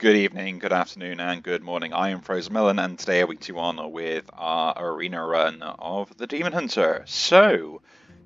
Good evening, good afternoon, and good morning. I am Frozen Melon, and today we two on with our arena run of the Demon Hunter. So,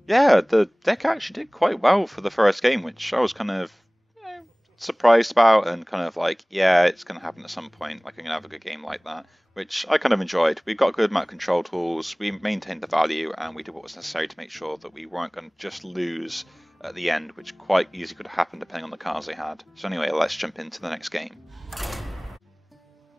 yeah, the deck actually did quite well for the first game, which I was kind of you know, surprised about, and kind of like, yeah, it's going to happen at some point. Like, I'm going to have a good game like that, which I kind of enjoyed. We've got good map control tools, we maintained the value, and we did what was necessary to make sure that we weren't going to just lose at the end, which quite easily could have happened depending on the cards they had. So anyway, let's jump into the next game.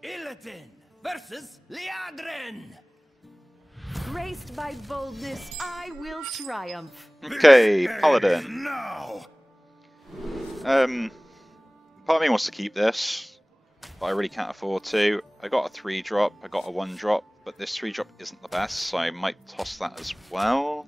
Illidan versus Liadrin. Graced by boldness, I will triumph. Okay, Paladin. Now. Um, part of me wants to keep this, but I really can't afford to. I got a 3 drop, I got a 1 drop, but this 3 drop isn't the best, so I might toss that as well.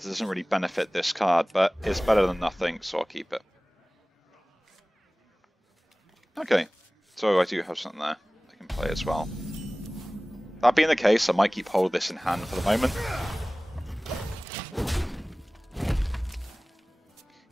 It doesn't really benefit this card, but it's better than nothing, so I'll keep it. Okay, so I do have something there I can play as well. That being the case, I might keep hold of this in hand for the moment.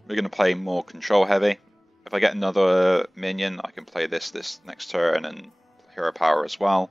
We're going to play more control heavy. If I get another minion, I can play this this next turn and hero power as well.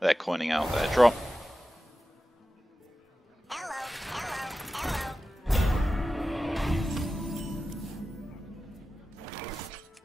They're coining out their drop.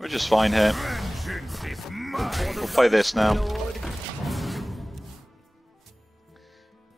We're just fine here. We'll play this now.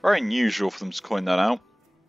Very unusual for them to coin that out.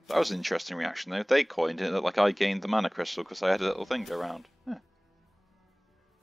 That was an interesting reaction though. They coined it like I gained the mana crystal because I had a little thing go around. Yeah.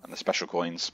And the special coins.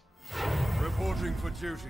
Reporting for duty.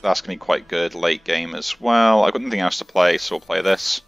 That's going to be quite good late game as well. I've got nothing else to play, so we'll play this.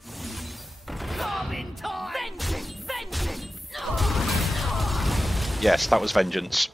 Yes, that was Vengeance.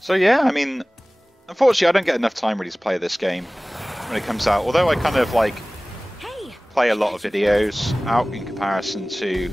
So yeah, I mean, unfortunately I don't get enough time really to play this game when it comes out. Although I kind of like play a lot of videos out in comparison to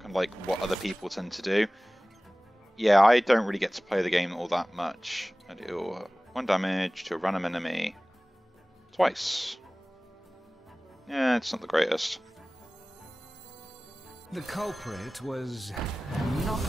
kind of like what other people tend to do. Yeah, I don't really get to play the game all that much. I do one damage to a random enemy twice. Yeah, it's not the greatest. The culprit was not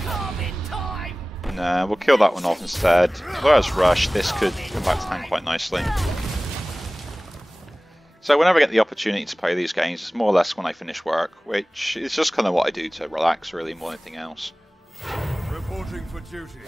tidy. Nah, we'll kill that one off instead. Whereas Rush, this could come back to hand quite nicely. So whenever I get the opportunity to play these games, it's more or less when I finish work, which is just kind of what I do to relax really more than anything else. Reporting for duty.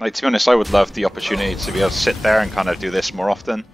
Like, to be honest, I would love the opportunity to be able to sit there and kind of do this more often.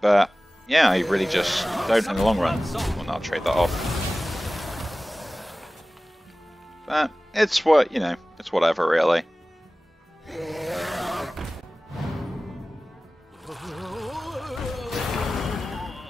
But, yeah, I really just don't in the long run. Well, I'll trade that off. But, it's what, you know, it's whatever, really.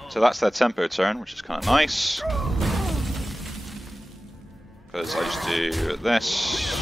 So that's their tempo turn, which is kind of nice. Because I just do this.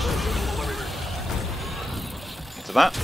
Into that.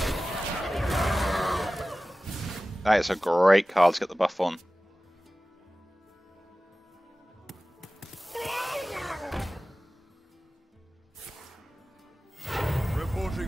That is a great card to get the buff on.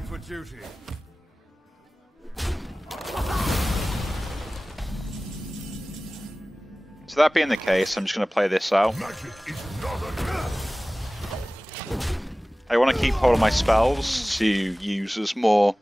For duty. So that being the case, I'm just going to play this out. I want to keep hold of my spells to use as more,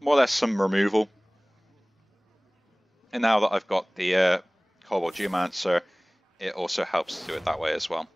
more or less some removal. And now that I've got the uh, Cobalt Geomancer, it also helps to do it that way as well.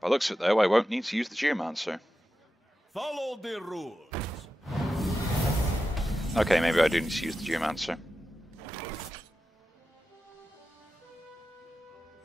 By the looks of it though, I won't need to use the Geomancer. Follow the rules. Okay, maybe I do need to use the Geomancer.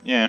Yeah.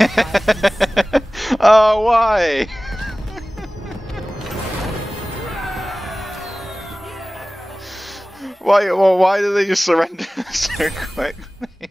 oh, why? Why? Well, why did they just surrender so quickly?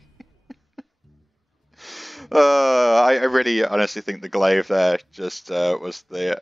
uh, I, I really, honestly think the glaive there just uh, was the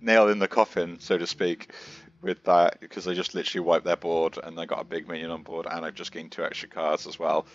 nail in the coffin, so to speak, with that because they just literally wiped their board and they got a big minion on board, and I've just gained two extra cards as well.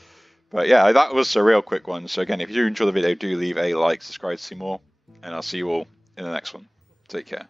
But yeah, that was a real quick one. So again, if you enjoyed the video, do leave a like, subscribe to see more, and I'll see you all in the next one. Take care.